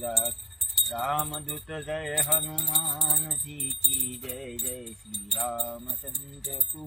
जात रामदूत जय हनुमान जी की जय जय श्री रामचंद्र तु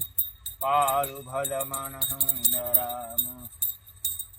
पारु भल मन राम।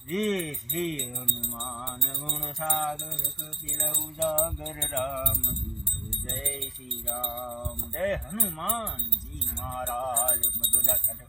जी श्री हनुमान गुण सागर कपिलऊ उजागर राम जय श्री राम जय हनुमान जी महाराज मधुलखट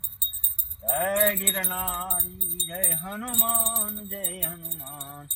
जय गिरनारी, जय हनुमान जय हनुमान,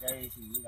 जय श्री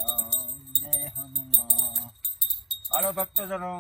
હાલો ભક્તજનો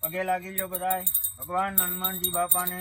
પગે લાગી લો બધાય ભગવાન હનુમાનજી બાપાને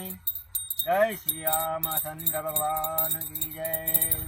જય શ્રી રામ ચંદ્ર ભગવાન કી જય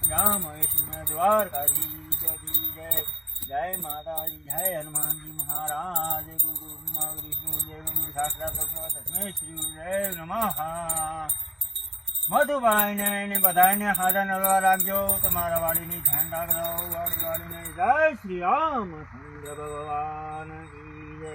રામ વિષ્ણુ દ્વારકાધીશ કી જય જય માતાજી જય હનુમાનજી મહારાજ ગુરુ બ્રહ્મા વિષ્ણુ દેવ ગુરુ સાક્ષાત ભગવાન તસ્મૈ શ્રી ગુરુદેવ નમઃ મધુભાઈ ને એને બધાને હાજર નરવા રાખજો તમારા વાડીની ધ્યાન રાખજો વાડી વાડીને જય શ્રી રામ ચંદ્ર ભગવાન કી જય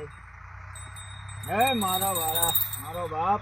જય મારા વાળા મારો બાપ.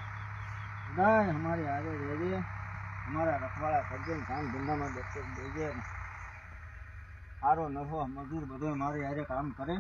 બધા અમારી હારે રહેજે અમારા રખવાળા કરજે કામ ધંધામાં બેસે દેજે સારો નફો મજૂર બધો મારી હારે કામ કરે.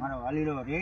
મારા વાલીડો રે.